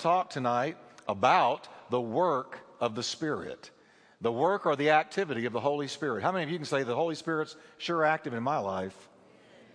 talk tonight about the work of the Spirit. The work or the activity of the Holy Spirit. How many of you can say the Holy Spirit's sure active in my life?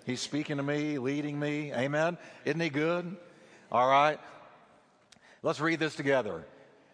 He's speaking to me, leading me. Amen. Isn't he good? All right. Let's read this together.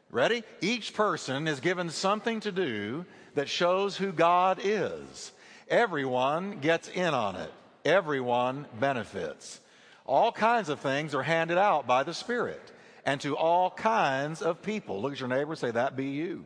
Ready? Each person is given something to do that shows who God is. Everyone gets in on it. Everyone benefits. All kinds of things are handed out by the Spirit and to all kinds of people. Look at your neighbor say, That be you.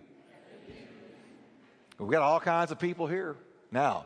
We've got all kinds of people here. Now,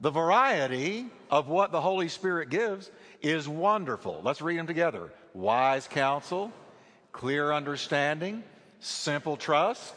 the variety of what the Holy Spirit gives is wonderful. Let's read them together wise counsel, clear understanding, simple trust,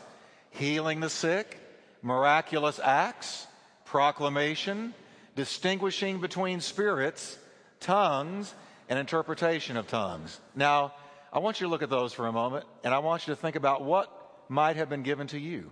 healing the sick, miraculous acts, proclamation, distinguishing between spirits, tongues, and interpretation of tongues. Now, I want you to look at those for a moment, and I want you to think about what might have been given to you.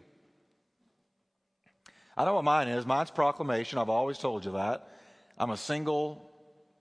I know what mine is. Mine's proclamation. I've always told you that. I'm a single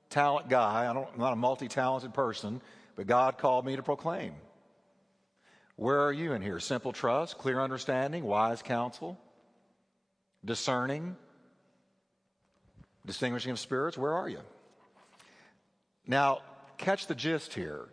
talent guy. I I'm not a multi talented person, but God called me to proclaim. Where are you in here? Simple trust, clear understanding, wise counsel, discerning, distinguishing of spirits. Where are you? Now, catch the gist here.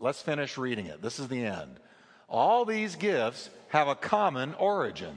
Let's finish reading it. This is the end. All these gifts have a common origin,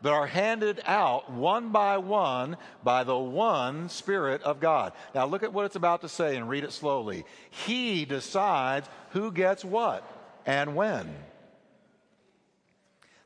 but are handed out one by one by the one Spirit of God. Now, look at what it's about to say and read it slowly. He decides who gets what and when.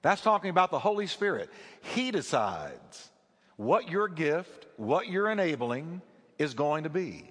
That's talking about the Holy Spirit. He decides what your gift, what you're enabling is going to be,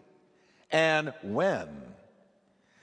and when.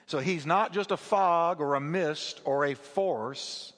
So he's not just a fog or a mist or a force,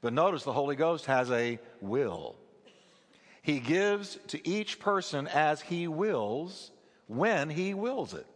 but notice the Holy Ghost has a will. He gives to each person as he wills when he wills it.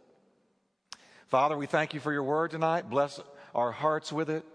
Father, we thank you for your word tonight. Bless our hearts with it.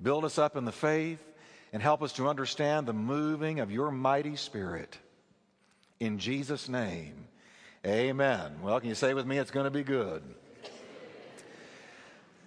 Build us up in the faith and help us to understand the moving of your mighty spirit. In Jesus' name, amen. Well, can you say with me, it's going to be good?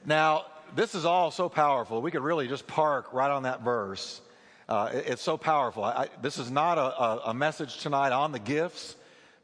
Now, this is all so powerful. We could really just park right on that verse. Uh, it, it's so powerful. I, this is not a, a, a, message tonight on the gifts,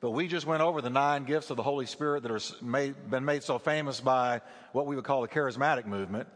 but we just went over the nine gifts of the Holy Spirit that are made, been made so famous by what we would call the charismatic movement.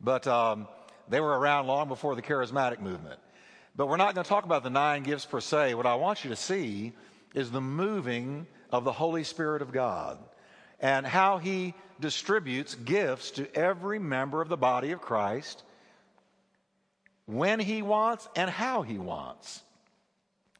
But um, they were around long before the charismatic movement. But we're not going to talk about the nine gifts per se. What I want you to see is the moving of the Holy Spirit of God and how he distributes gifts to every member of the body of Christ when he wants and how he wants.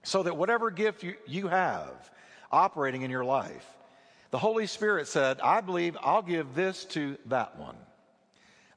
So that whatever gift you, you have operating in your life, the Holy Spirit said, I believe I'll give this to that one.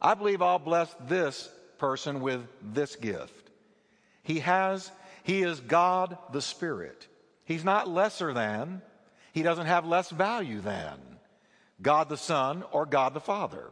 I believe I'll bless this person with this gift. He has, he is God the Spirit. He's not lesser than, he doesn't have less value than. God the Son or God the Father.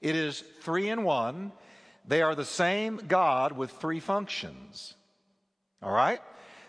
It is three in one. They are the same God with three functions. All right?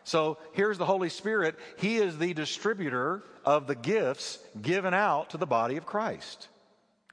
So here's the Holy Spirit. He is the distributor of the gifts given out to the body of Christ.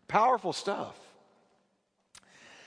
Powerful stuff.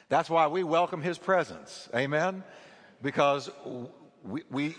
That's why we welcome his presence. Amen? Because we, we,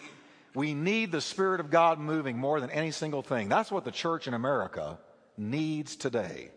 we need the Spirit of God moving more than any single thing. That's what the church in America needs today.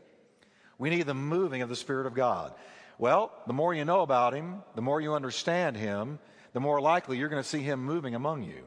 We need the moving of the Spirit of God. Well, the more you know about Him, the more you understand Him, the more likely you're going to see Him moving among you.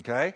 Okay?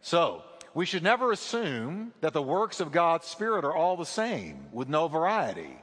So, we should never assume that the works of God's Spirit are all the same with no variety.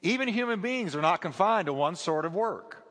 Even human beings are not confined to one sort of work,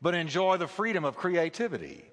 but enjoy the freedom of creativity.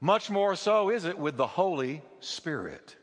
Much more so is it with the Holy Spirit.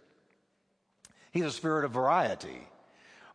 He's a spirit of variety.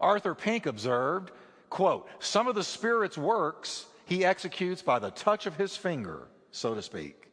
Arthur Pink observed, quote, some of the Spirit's works he executes by the touch of his finger, so to speak.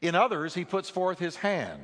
In others, he puts forth his hand,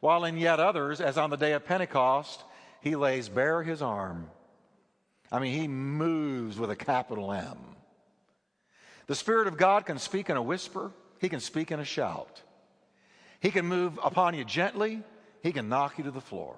while in yet others, as on the day of Pentecost, he lays bare his arm. I mean, he moves with a capital M. The Spirit of God can speak in a whisper, he can speak in a shout. He can move upon you gently, he can knock you to the floor.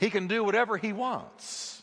He can do whatever he wants.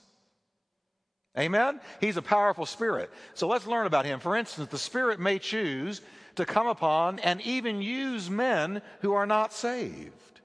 Amen? He's a powerful spirit. So let's learn about him. For instance, the spirit may choose to come upon and even use men who are not saved.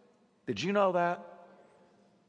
Did you know that?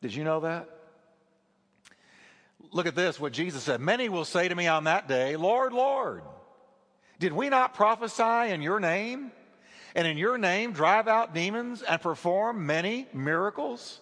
Did you know that? Look at this, what Jesus said. Many will say to me on that day, Lord, Lord, did we not prophesy in your name? And in your name drive out demons and perform many miracles?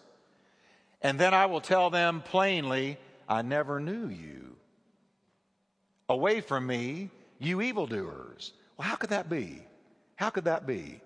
And then I will tell them plainly, I never knew you. Away from me, you evildoers. Well, how could that be? How could that be?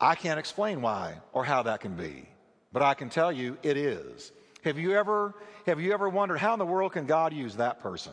I can't explain why or how that can be, but I can tell you it is. Have you ever, have you ever wondered how in the world can God use that person?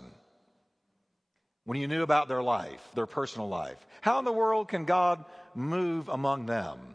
When you knew about their life, their personal life. How in the world can God move among them?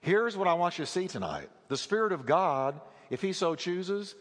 Here's what I want you to see tonight. The Spirit of God, if He so chooses,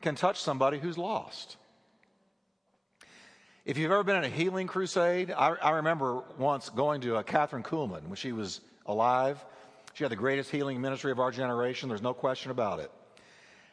can touch somebody who's lost. If you've ever been in a healing crusade, I, I remember once going to uh, a Kathryn Kuhlman when she was alive. She had the greatest healing ministry of our generation. There's no question about it.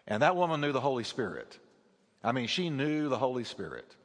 And that woman knew the Holy Spirit. I mean, she knew the Holy Spirit.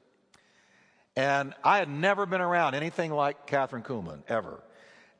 And I had never been around anything like Kathryn Kuhlman, ever.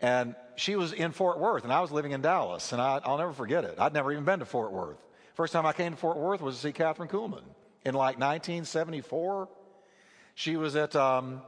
And she was in Fort Worth, and I was living in Dallas, and I, will never forget it. I'd never even been to Fort Worth. First time I came to Fort Worth was to see Kathryn Kuhlman in like 1974. She was at um,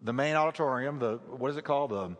the main auditorium, the what is it called? The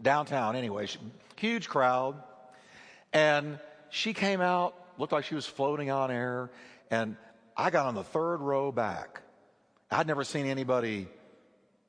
downtown, anyway. She, huge crowd, and she came out, looked like she was floating on air, and I got on the third row back. I'd never seen anybody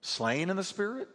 slain in the spirit.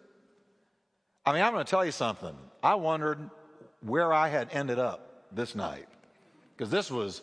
I mean, I'm going to tell you something. I wondered where I had ended up this night because this was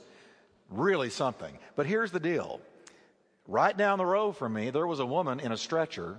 really something. But here's the deal right down the road from me, there was a woman in a stretcher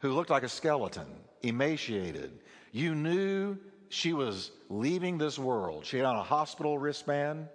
who looked like a skeleton, emaciated. You knew she was leaving this world. She had on a hospital wristband.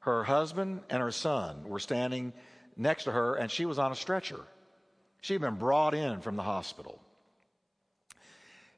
Her husband and her son were standing next to her, and she was on a stretcher. She had been brought in from the hospital.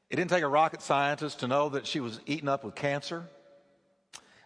It didn't take a rocket scientist to know that she was eaten up with cancer.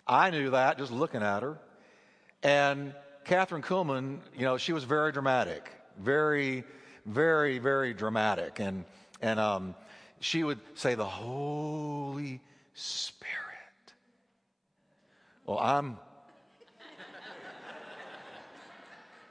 I knew that just looking at her. And Kathryn Kuhlman, you know, she was very dramatic, very, very, very dramatic. And, and um, she would say, The Holy Spirit. Well, I'm,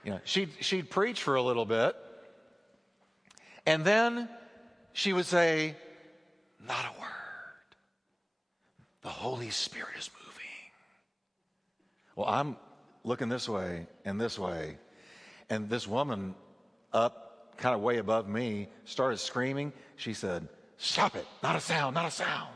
you know, she'd, she'd preach for a little bit. And then she would say, Not a word. The Holy Spirit is moving. well, I'm looking this way and this way. And this woman up, kind of way above me, started screaming. She said, Stop it, not a sound, not a sound.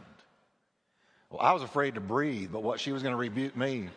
Well, I was afraid to breathe, but what she was going to rebuke me.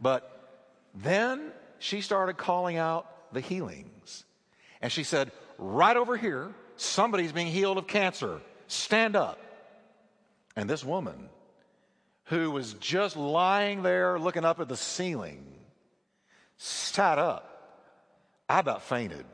But then she started calling out the healings. And she said, Right over here, somebody's being healed of cancer. Stand up. And this woman who was just lying there looking up at the ceiling, sat up. I about fainted.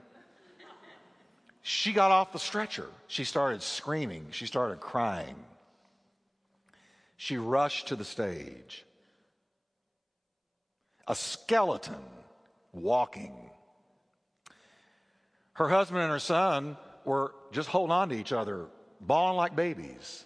She got off the stretcher. She started screaming. She started crying. She rushed to the stage. A skeleton walking. Her husband and her son were just holding on to each other, bawling like babies.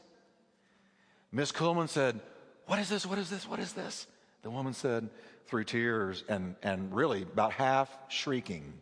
Miss Kuhlman said, what is this? What is this? What is this? The woman said through tears and, and really about half shrieking,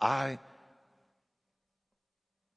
I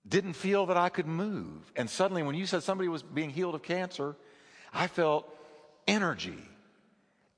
didn't feel that I could move. And suddenly, when you said somebody was being healed of cancer, I felt energy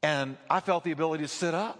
and I felt the ability to sit up.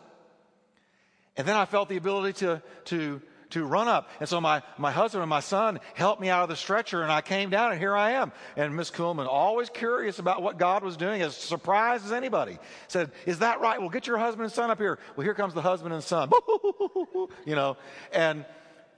And then I felt the ability to, to to run up. And so my, my husband and my son helped me out of the stretcher and I came down and here I am. And Miss Kuhlman, always curious about what God was doing, as surprised as anybody, said, Is that right? Well, get your husband and son up here. Well, here comes the husband and son. you know, and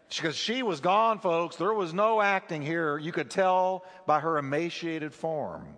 because she was gone, folks. There was no acting here. You could tell by her emaciated form.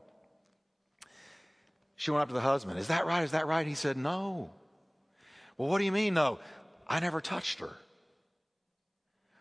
She went up to the husband. Is that right? Is that right? He said, No. Well, what do you mean, no? I never touched her.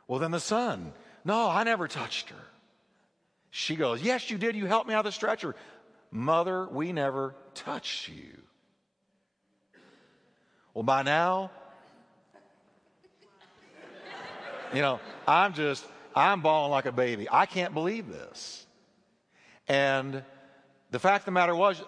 Well, then the son, no, I never touched her. She goes, Yes, you did. You helped me out of the stretcher. Mother, we never touched you. Well, by now, you know, I'm just, I'm bawling like a baby. I can't believe this. And the fact of the matter was,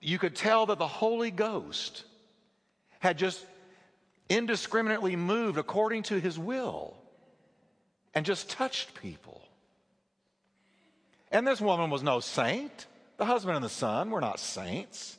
you could tell that the Holy Ghost had just indiscriminately moved according to his will and just touched people. And this woman was no saint. The husband and the son were not saints.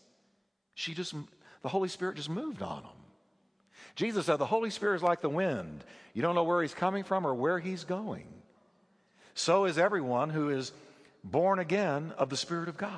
She just, the Holy Spirit just moved on them. Jesus said, The Holy Spirit is like the wind. You don't know where he's coming from or where he's going. So is everyone who is born again of the Spirit of God.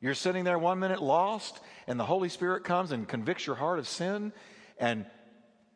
You're sitting there one minute lost, and the Holy Spirit comes and convicts your heart of sin. And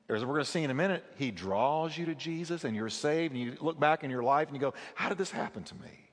as we're going to see in a minute, He draws you to Jesus, and you're saved. And you look back in your life and you go, How did this happen to me?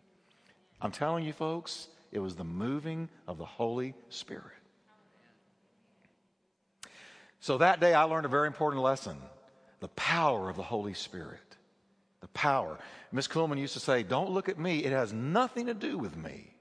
I'm telling you, folks, it was the moving of the Holy Spirit. So that day, I learned a very important lesson the power of the Holy Spirit. The power. Miss Kuhlman used to say, Don't look at me, it has nothing to do with me.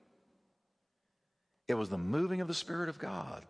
It was the moving of the Spirit of God.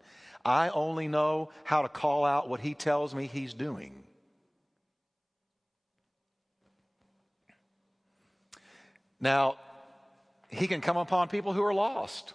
I only know how to call out what He tells me He's doing. Now, He can come upon people who are lost.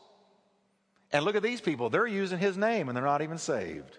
And look at these people. They're using His name and they're not even saved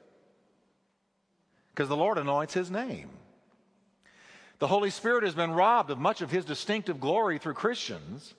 because the Lord anoints his name. The Holy Spirit has been robbed of much of his distinctive glory through Christians,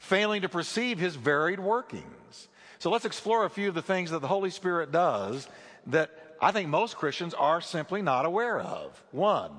failing to perceive his varied workings. So let's explore a few of the things that the Holy Spirit does that I think most Christians are simply not aware of. One,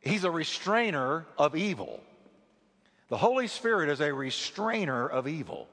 he's a restrainer of evil. The Holy Spirit is a restrainer of evil.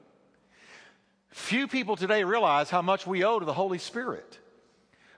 Few people today realize how much we owe to the Holy Spirit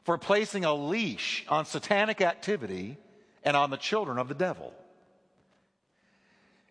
for placing a leash on satanic activity and on the children of the devil.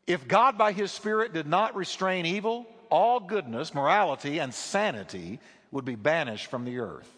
If God, by his Spirit, did not restrain evil, all goodness, morality, and sanity would be banished from the earth.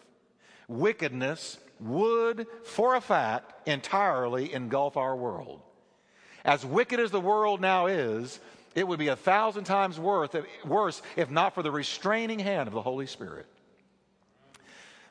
Wickedness would, for a fact, entirely engulf our world. As wicked as the world now is, it would be a thousand times worth, worse if not for the restraining hand of the Holy Spirit.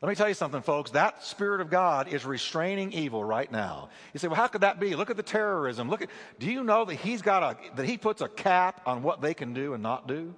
Let me tell you something, folks. That Spirit of God is restraining evil right now. You say, well, how could that be? Look at the terrorism. Look at, do you know that He's got a, that He puts a cap on what they can do and not do?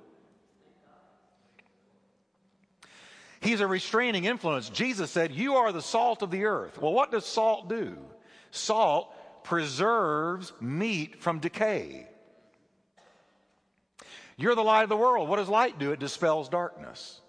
He's a restraining influence. Jesus said, You are the salt of the earth. Well, what does salt do? Salt preserves meat from decay. You're the light of the world. What does light do? It dispels darkness.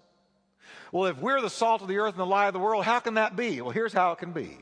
Well, if we're the salt of the earth and the light of the world, how can that be? Well, here's how it can be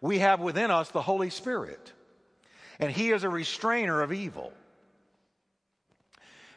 we have within us the Holy Spirit, and He is a restrainer of evil.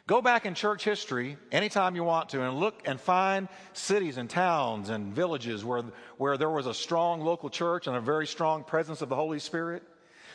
Go back in church history anytime you want to and look and find cities and towns and villages where, where there was a strong local church and a very strong presence of the Holy Spirit.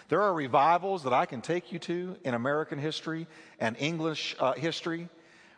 There are revivals that I can take you to in American history and English uh, history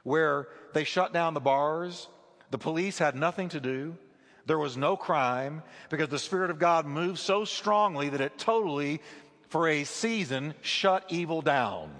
where they shut down the bars the police had nothing to do. There was no crime because the Spirit of God moved so strongly that it totally, for a season, shut evil down.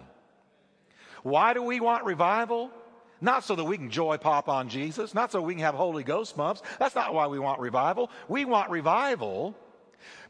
Why do we want revival? Not so that we can joy pop on Jesus, not so we can have Holy Ghost bumps. That's not why we want revival. We want revival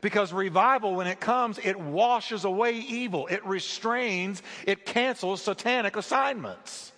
because revival, when it comes, it washes away evil, it restrains, it cancels satanic assignments.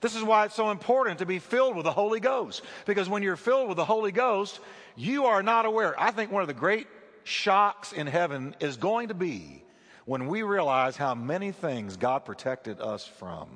This is why it's so important to be filled with the Holy Ghost. Because when you're filled with the Holy Ghost, you are not aware. I think one of the great shocks in heaven is going to be when we realize how many things God protected us from.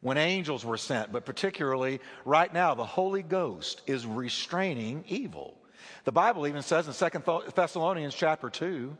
When angels were sent, but particularly right now, the Holy Ghost is restraining evil. The Bible even says in Second Thessalonians chapter 2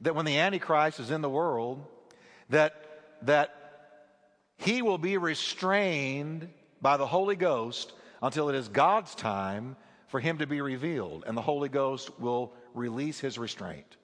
that when the Antichrist is in the world, that, that he will be restrained by the Holy Ghost until it is God's time for him to be revealed, and the Holy Ghost will release his restraint.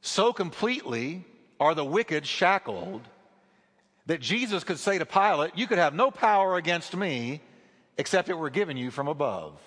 So completely are the wicked shackled that Jesus could say to Pilate, You could have no power against me except it were given you from above.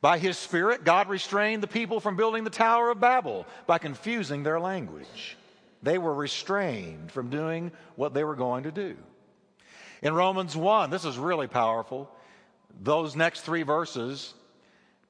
By his Spirit, God restrained the people from building the Tower of Babel by confusing their language. They were restrained from doing what they were going to do. In Romans 1, this is really powerful. Those next three verses,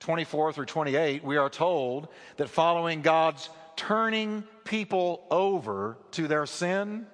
24 through 28, we are told that following God's turning people over to their sin,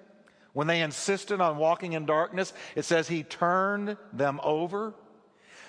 when they insisted on walking in darkness, it says he turned them over.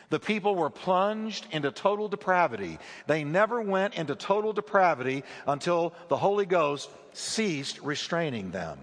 The people were plunged into total depravity. They never went into total depravity until the Holy Ghost ceased restraining them.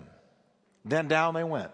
Then down they went.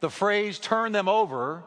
The phrase turn them over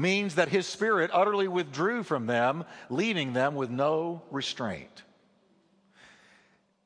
means that his spirit utterly withdrew from them, leaving them with no restraint.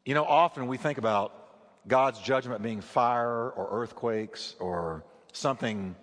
You know, often we think about God's judgment being fire or earthquakes or something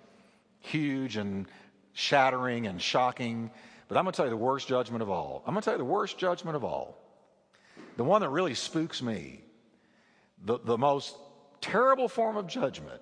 huge and shattering and shocking. But I'm going to tell you the worst judgment of all. I'm going to tell you the worst judgment of all. The one that really spooks me. The, the most terrible form of judgment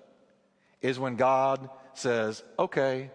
is when God says, okay,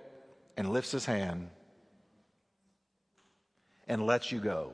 and lifts his hand and lets you go.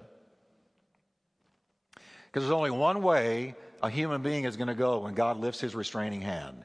Because there's only one way a human being is going to go when God lifts his restraining hand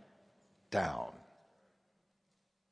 down.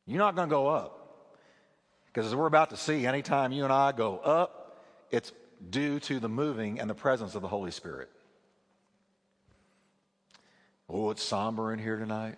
You're not going to go up. Because as we're about to see, anytime you and I go up, it's due to the moving and the presence of the Holy Spirit. Oh, it's somber in here tonight.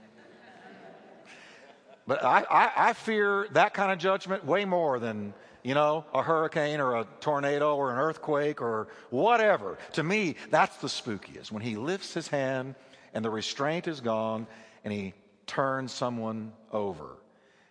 But I, I, I, fear that kind of judgment way more than, you know, a hurricane or a tornado or an earthquake or whatever. To me, that's the spookiest. When he lifts his hand and the restraint is gone and he turns someone over.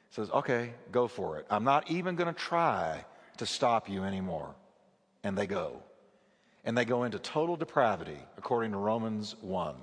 Says, okay, go for it. I'm not even going to try to stop you anymore. And they go. And they go into total depravity, according to Romans 1.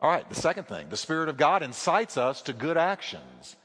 All right, the second thing the Spirit of God incites us to good actions.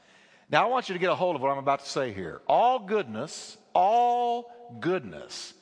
Now, I want you to get a hold of what I'm about to say here. All goodness, all goodness,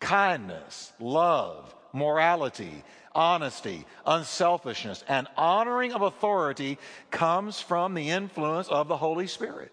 kindness, love, morality, honesty, unselfishness, and honoring of authority comes from the influence of the Holy Spirit.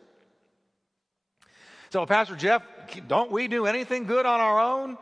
So, Pastor Jeff, don't we do anything good on our own?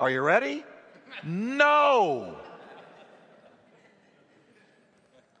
Are you ready? No.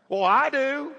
Well, I do.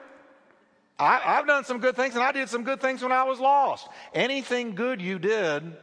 I, have done some good things, and I did some good things when I was lost. Anything good you did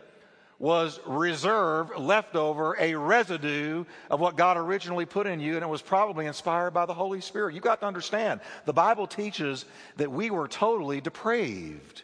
was reserved, leftover, a residue of what God originally put in you, and it was probably inspired by the Holy Spirit. You've got to understand, the Bible teaches that we were totally depraved.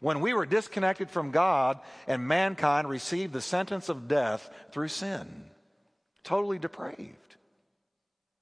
When we were disconnected from God and mankind received the sentence of death through sin. Totally depraved.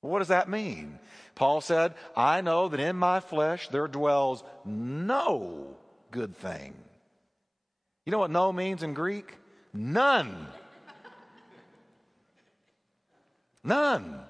What does that mean? Paul said, I know that in my flesh there dwells no good thing. You know what no means in Greek? None. None.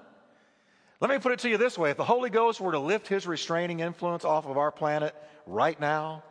Let me put it to you this way if the Holy Ghost were to lift his restraining influence off of our planet right now,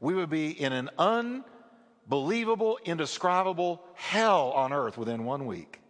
we would be in an unbelievable, indescribable hell on earth within one week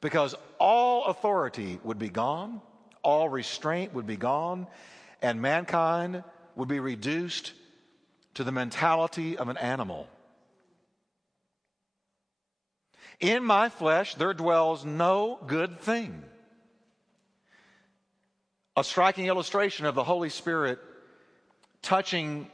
because all authority would be gone, all restraint would be gone, and mankind would be reduced to the mentality of an animal. In my flesh there dwells no good thing. A striking illustration of the Holy Spirit touching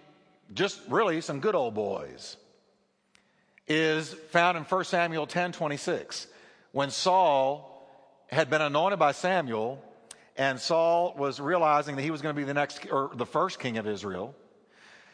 just really some good old boys is found in 1 Samuel 10 26 when Saul had been anointed by Samuel, and Saul was realizing that he was going to be the next or the first king of Israel.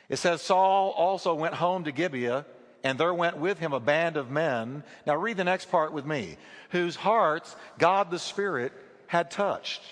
It says Saul also went home to Gibeah, and there went with him a band of men. Now read the next part with me, whose hearts God the Spirit had touched.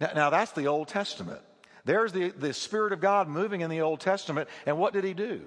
Now, now that's the Old Testament. There's the, the Spirit of God moving in the Old Testament, and what did he do?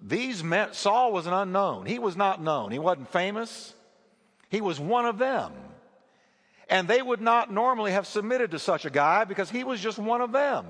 These men, Saul was an unknown. He was not known. He wasn't famous. He was one of them. And they would not normally have submitted to such a guy because he was just one of them.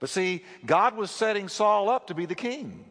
But see, God was setting Saul up to be the king.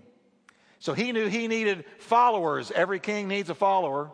So he knew he needed followers. Every king needs a follower.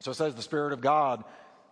So it says the Spirit of God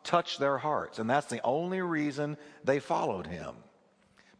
touched their hearts. And that's the only reason they followed him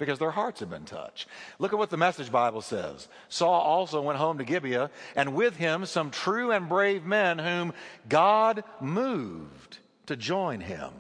because their hearts have been touched. Look at what the Message Bible says. Saul also went home to Gibeah, and with him some true and brave men whom God moved to join him.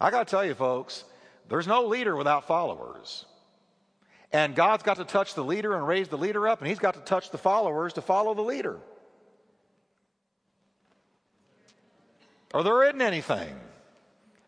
I got to tell you, folks, there's no leader without followers. And God's got to touch the leader and raise the leader up, and He's got to touch the followers to follow the leader. Or there isn't anything.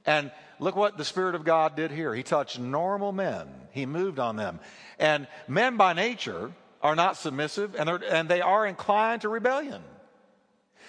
And look what the Spirit of God did here. He touched normal men, He moved on them. And men by nature are not submissive, and, and they are inclined to rebellion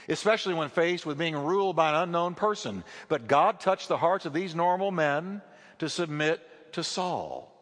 especially when faced with being ruled by an unknown person. But God touched the hearts of these normal men to submit to Saul.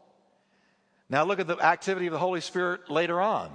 Now look at the activity of the Holy Spirit later on.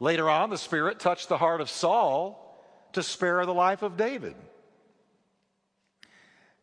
Later on, the Spirit touched the heart of Saul to spare the life of David.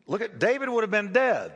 Look at David would have been dead.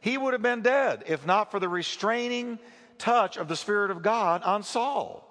He would have been dead if not for the restraining touch of the Spirit of God on Saul.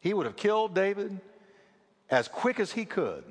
He would have killed David as quick as he could.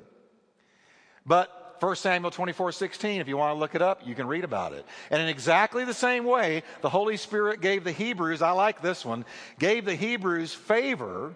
But 1 Samuel 24, 16, if you want to look it up, you can read about it. And in exactly the same way, the Holy Spirit gave the Hebrews, I like this one, gave the Hebrews favor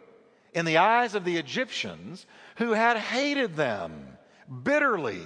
in the eyes of the Egyptians who had hated them bitterly.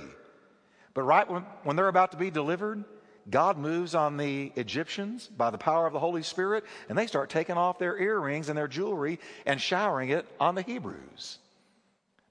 But right when, when they're about to be delivered, God moves on the Egyptians by the power of the Holy Spirit, and they start taking off their earrings and their jewelry and showering it on the Hebrews.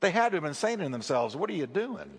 They had to have been saying to themselves, What are you doing?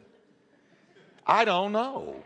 I don't know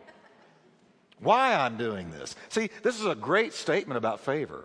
why I'm doing this. See, this is a great statement about favor.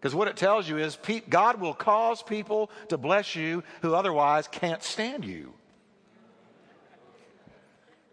Because what it tells you is God will cause people to bless you who otherwise can't stand you.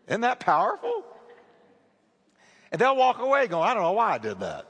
Isn't that powerful? And they'll walk away going, I don't know why I did that.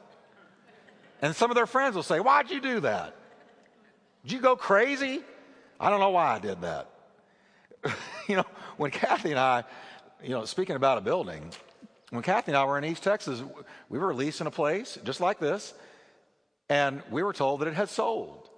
And some of their friends will say, Why'd you do that? Did you go crazy? I don't know why I did that. you know, when Kathy and I you know, speaking about a building, when Kathy and I were in East Texas, we were leasing a place just like this, and we were told that it had sold.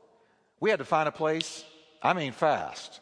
We had to find a place, I mean, fast.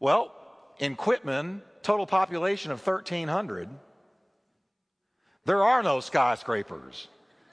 Well, in Quitman, total population of 1,300, there are no skyscrapers,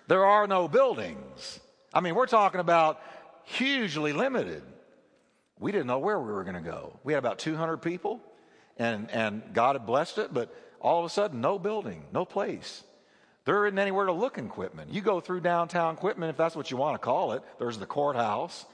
there are no buildings. I mean, we're talking about hugely limited. We didn't know where we were going to go. We had about 200 people and, and God had blessed it, but all of a sudden, no building, no place. There isn't anywhere to look in Quitman. You go through downtown Quitman, if that's what you want to call it. There's the courthouse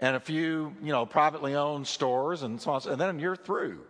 and a few, you know, privately owned stores and so on, and then you're through.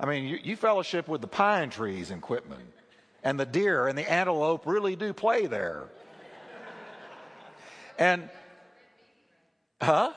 I mean, you, you fellowship with the pine trees in Quitman, and the deer and the antelope really do play there. and, huh?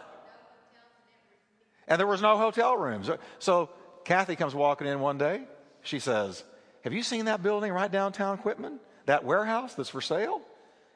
And there was no hotel rooms. So Kathy comes walking in one day. She says, Have you seen that building right downtown Quitman? That warehouse that's for sale?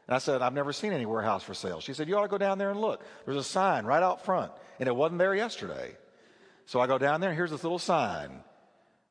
And I said, I've never seen any warehouse for sale. She said, You ought to go down there and look. There's a sign right out front, and it wasn't there yesterday. So I go down there, and here's this little sign,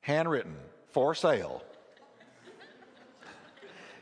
handwritten, for sale.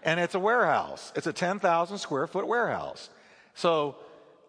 and it's a warehouse. It's a 10,000 square foot warehouse. So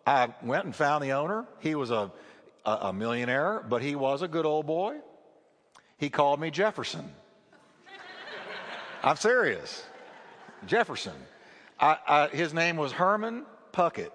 I went and found the owner. He was a, a, a millionaire, but he was a good old boy. He called me Jefferson. I'm serious. Jefferson. I, I, his name was Herman Puckett.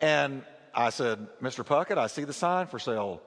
And I said, Mr. Puckett, I see the sign for sale.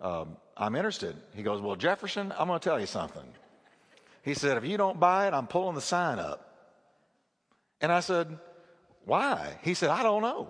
Um, I'm interested. He goes, Well, Jefferson, I'm going to tell you something. He said, If you don't buy it, I'm pulling the sign up. And I said, Why? He said, I don't know.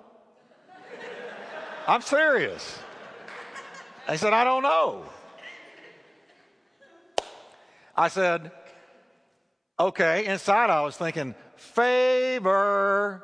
I'm serious. I said, I don't know. I said, okay. Inside, I was thinking, favor.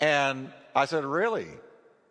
And I said, really?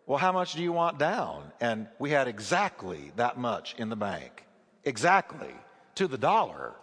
Well, how much do you want down? And we had exactly that much in the bank. Exactly. To the dollar.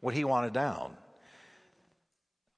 What he wanted down.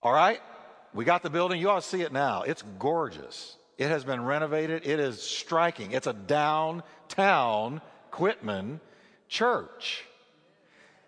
All right? We got the building. You to see it now. It's gorgeous. It has been renovated. It is striking. It's a downtown Quitman church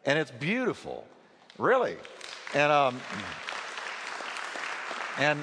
and it's beautiful, really. And um, and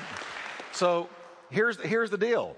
so here's here's the deal.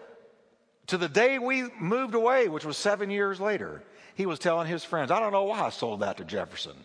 To the day we moved away, which was seven years later, he was telling his friends, "I don't know why I sold that to Jefferson.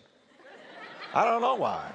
I don't know why."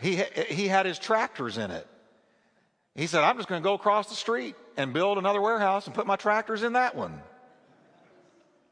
He he had his tractors in it. He said, "I'm just going to go across the street and build another warehouse and put my tractors in that one."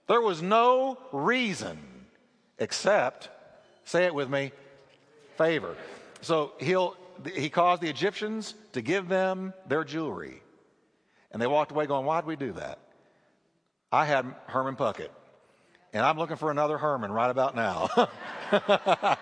There was no reason except Say it with me Favor. So he'll, he caused the Egyptians to give them their jewelry. And they walked away going, Why'd we do that? I had Herman Puckett. And I'm looking for another Herman right about now.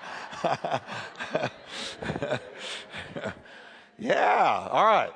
yeah, all right.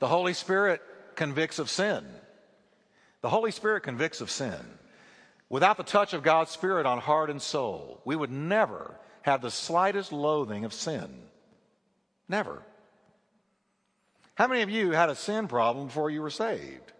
The Holy Spirit convicts of sin. The Holy Spirit convicts of sin. Without the touch of God's Spirit on heart and soul, we would never have the slightest loathing of sin. Never. How many of you had a sin problem before you were saved?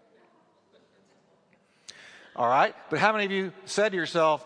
All right? But how many of you said to yourself,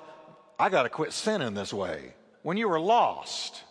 I got to quit sinning this way? When you were lost.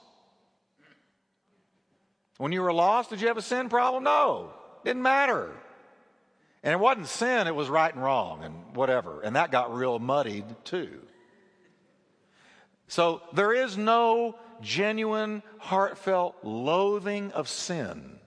When you were lost, did you have a sin problem? No. Didn't matter. And it wasn't sin, it was right and wrong and whatever. And that got real muddied too. So there is no genuine, heartfelt loathing of sin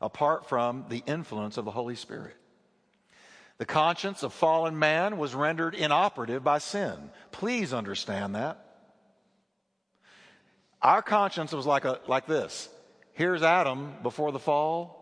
apart from the influence of the Holy Spirit. The conscience of fallen man was rendered inoperative by sin. Please understand that. Our conscience was like, a, like this. Here's Adam before the fall.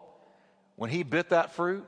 When he bit that fruit,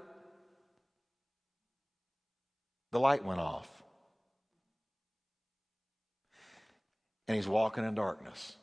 the light went off. And he's walking in darkness.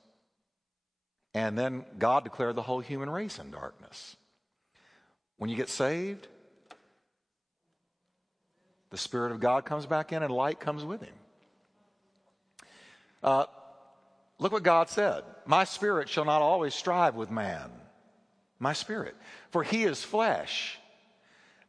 And then God declared the whole human race in darkness. When you get saved, the Spirit of God comes back in and light comes with him. Uh, look what God said My spirit shall not always strive with man. My spirit. For he is flesh.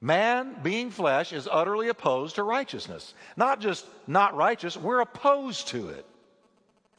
Man, being flesh, is utterly opposed to righteousness. Not just not righteous, we're opposed to it.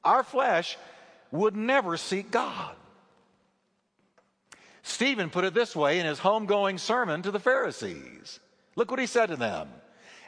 Our flesh would never seek God. Stephen put it this way in his homegoing sermon to the Pharisees. Look what he said to them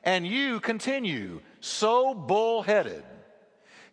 and you continue so bullheaded,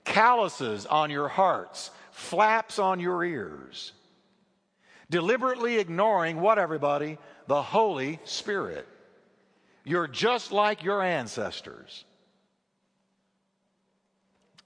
calluses on your hearts, flaps on your ears, deliberately ignoring what, everybody? The Holy Spirit. You're just like your ancestors.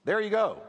There you go.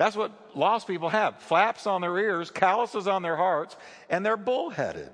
That's what lost people have flaps on their ears, calluses on their hearts, and they're bullheaded.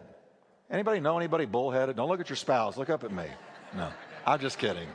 Anybody know anybody bullheaded? Don't look at your spouse, look up at me. No. I'm just kidding.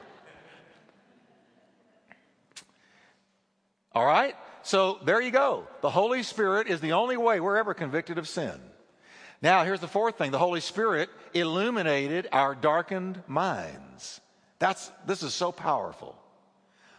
All right? So there you go. The Holy Spirit is the only way we're ever convicted of sin. Now, here's the fourth thing the Holy Spirit illuminated our darkened minds. That's, this is so powerful.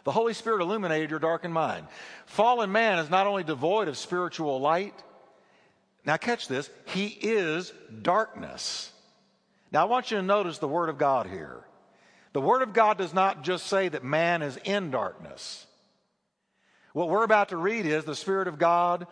The Holy Spirit illuminated your darkened mind. Fallen man is not only devoid of spiritual light, now catch this, he is darkness. Now, I want you to notice the Word of God here. The Word of God does not just say that man is in darkness. What we're about to read is the Spirit of God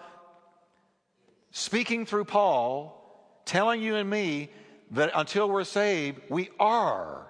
speaking through Paul, telling you and me that until we're saved, we are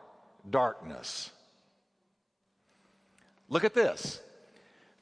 darkness. Look at this.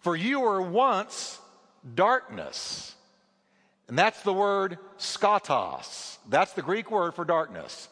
For you were once darkness. And that's the word skotos. That's the Greek word for darkness.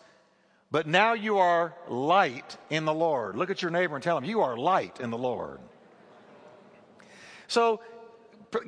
But now you are light in the Lord. Look at your neighbor and tell him, You are light in the Lord. So,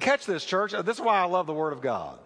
catch this, church. Uh, this is why I love the Word of God.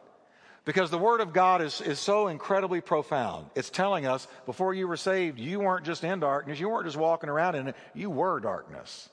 Because the Word of God is, is so incredibly profound. It's telling us before you were saved, you weren't just in darkness, you weren't just walking around in it, you were darkness.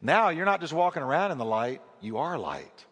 Now you're not just walking around in the light, you are light.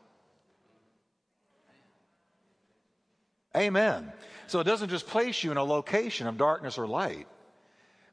Amen. So it doesn't just place you in a location of darkness or light,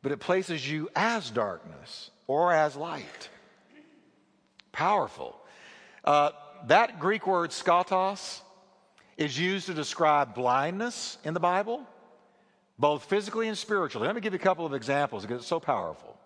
but it places you as darkness or as light. Powerful. Uh, that Greek word skotos is used to describe blindness in the Bible, both physically and spiritually. Let me give you a couple of examples because it's so powerful.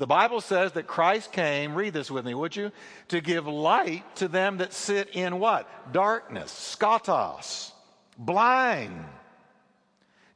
The Bible says that Christ came, read this with me, would you? To give light to them that sit in what? Darkness, skotos, blind.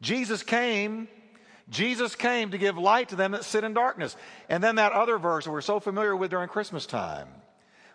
Jesus came, Jesus came to give light to them that sit in darkness. And then that other verse that we're so familiar with during Christmas time.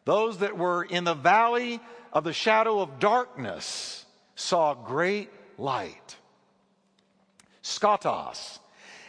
Those that were in the valley of the shadow of darkness saw great light. Skotos.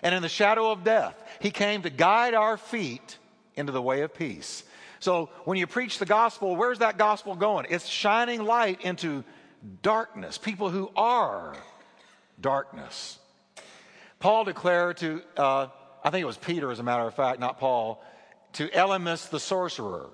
And in the shadow of death, he came to guide our feet into the way of peace. So when you preach the gospel, where's that gospel going? It's shining light into darkness, people who are darkness. Paul declared to, uh, I think it was Peter, as a matter of fact, not Paul, to Elymas the sorcerer.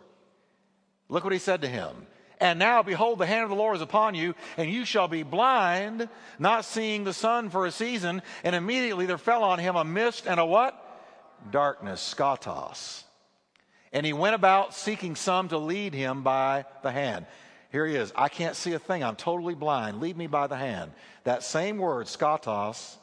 Look what he said to him. And now, behold, the hand of the Lord is upon you, and you shall be blind, not seeing the sun for a season. And immediately there fell on him a mist and a what? Darkness, skotos. And he went about seeking some to lead him by the hand. Here he is. I can't see a thing. I'm totally blind. Lead me by the hand. That same word, skotos,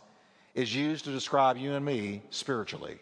is used to describe you and me spiritually.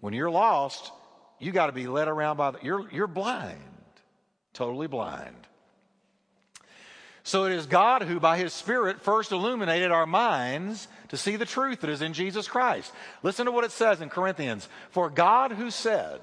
When you're lost, you got to be led around by the, you're, you're blind, totally blind. So it is God who, by his Spirit, first illuminated our minds to see the truth that is in Jesus Christ. Listen to what it says in Corinthians For God who said,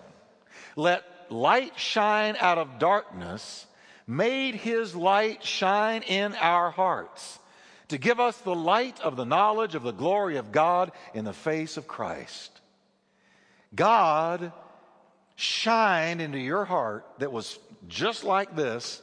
Let light shine out of darkness, made his light shine in our hearts to give us the light of the knowledge of the glory of God in the face of Christ. God shined into your heart that was just like this.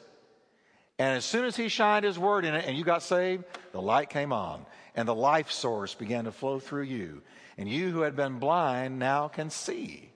And as soon as he shined his word in it and you got saved, the light came on and the life source began to flow through you. And you who had been blind now can see.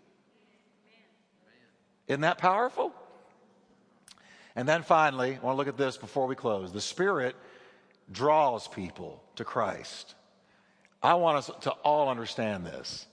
Isn't that powerful? And then finally, I want to look at this before we close. The Spirit draws people to Christ. I want us to all understand this.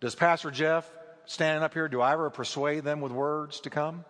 Does Pastor Jeff standing up here, do I ever persuade them with words to come?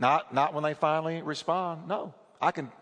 Not, not when they finally respond. No. I can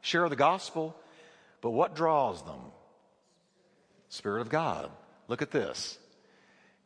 share the gospel, but what draws them? Spirit of God. Look at this.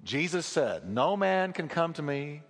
Jesus said, No man can come to me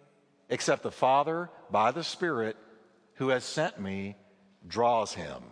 except the Father, by the Spirit, who has sent me, draws him.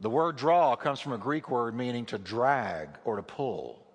The word draw comes from a Greek word meaning to drag or to pull.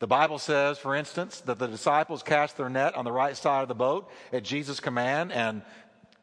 The Bible says, for instance, that the disciples cast their net on the right side of the boat at Jesus' command, and,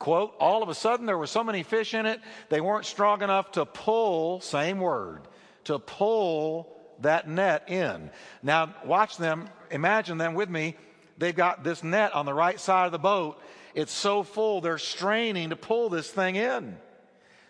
quote, all of a sudden there were so many fish in it, they weren't strong enough to pull, same word, to pull that net in. Now, watch them, imagine them with me. They've got this net on the right side of the boat. It's so full, they're straining to pull this thing in.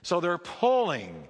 So they're pulling.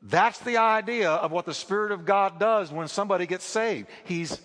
That's the idea of what the Spirit of God does when somebody gets saved. He's.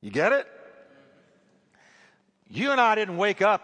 You get it? You and I didn't wake up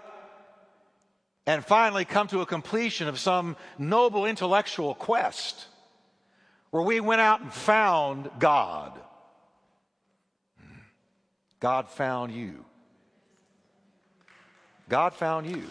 and finally come to a completion of some noble intellectual quest where we went out and found God. God found you. God found you.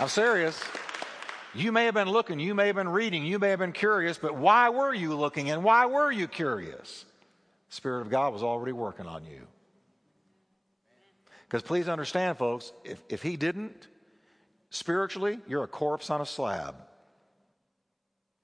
I'm serious. You may have been looking, you may have been reading, you may have been curious, but why were you looking and why were you curious? Spirit of God was already working on you. Because please understand, folks, if, if He didn't, spiritually, you're a corpse on a slab.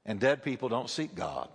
And dead people don't seek God.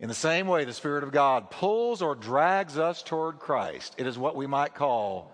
In the same way, the Spirit of God pulls or drags us toward Christ. It is what we might call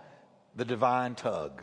the divine tug.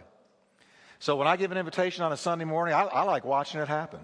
So when I give an invitation on a Sunday morning, I, I, like watching it happen.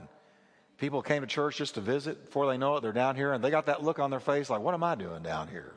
People came to church just to visit. Before they know it, they're down here and they got that look on their face like, what am I doing down here?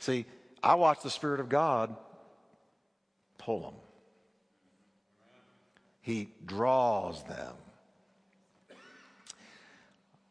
See, I watch the Spirit of God pull them, He draws them.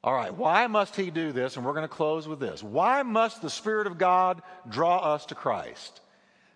All right, why must He do this? And we're going to close with this. Why must the Spirit of God draw us to Christ?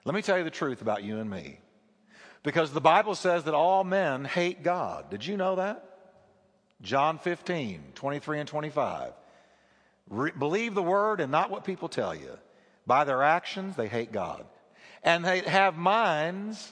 Let me tell you the truth about you and me. Because the Bible says that all men hate God. Did you know that? John 15, 23 and 25. Re- believe the word and not what people tell you. By their actions, they hate God. And they have minds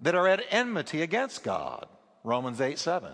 that are at enmity against God. Romans 8, 7.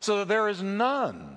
So that there is none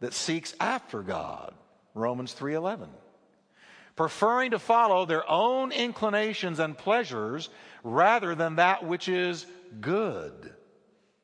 that seeks after God. Romans 3, 11 preferring to follow their own inclinations and pleasures rather than that which is good.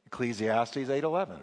Ecclesiastes 8:11.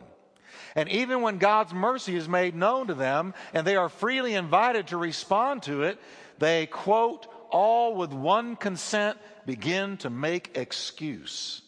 And even when God's mercy is made known to them and they are freely invited to respond to it, they quote all with one consent begin to make excuse.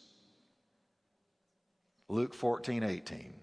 Luke 14, 18.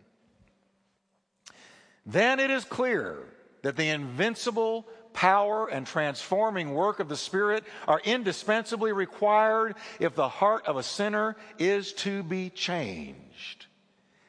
then it is clear that the invincible power and transforming work of the Spirit are indispensably required if the heart of a sinner is to be changed.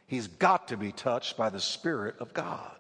He's got to be touched by the Spirit of God.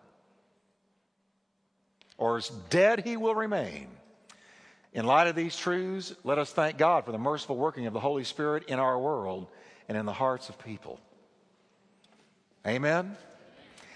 Or as dead he will remain. In light of these truths, let us thank God for the merciful working of the Holy Spirit in our world and in the hearts of people. Amen.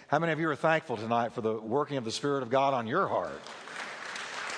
How many of you are thankful tonight for the working of the Spirit of God on your heart?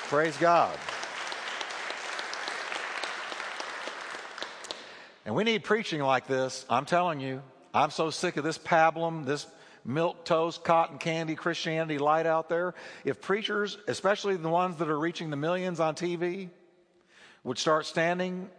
Praise God. And we need preaching like this. I'm telling you, I'm so sick of this pablum, this milk toast, cotton candy Christianity light out there. If preachers, especially the ones that are reaching the millions on TV, would start standing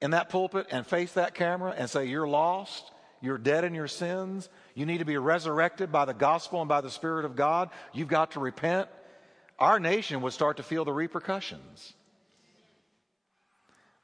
in that pulpit and face that camera and say, You're lost, you're dead in your sins, you need to be resurrected by the gospel and by the Spirit of God, you've got to repent, our nation would start to feel the repercussions.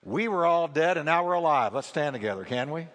We were all dead and now we're alive. Let's stand together, can we?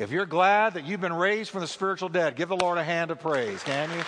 If you're glad that you've been raised from the spiritual dead, give the Lord a hand of praise, can you?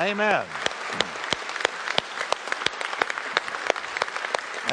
Amen.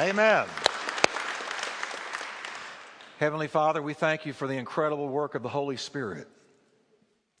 Amen. Heavenly Father, we thank you for the incredible work of the Holy Spirit.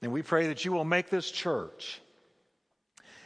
And we pray that you will make this church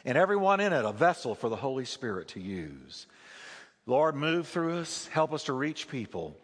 and everyone in it a vessel for the Holy Spirit to use. Lord, move through us, help us to reach people.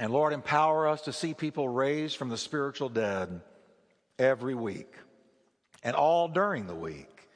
And Lord, empower us to see people raised from the spiritual dead every week and all during the week.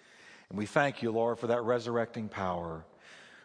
And we thank you, Lord, for that resurrecting power.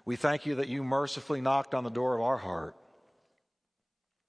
We thank you that you mercifully knocked on the door of our heart.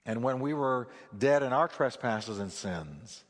And when we were dead in our trespasses and sins,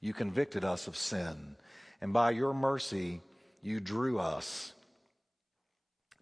you convicted us of sin. And by your mercy, you drew us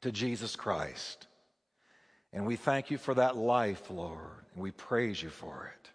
to Jesus Christ. And we thank you for that life, Lord. We praise you for it.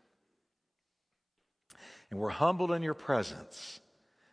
And we're humbled in your presence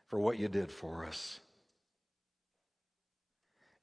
for what you did for us.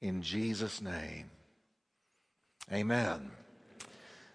In Jesus' name, amen.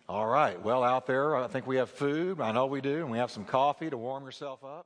All right. Well, out there, I think we have food. I know we do. And we have some coffee to warm yourself up.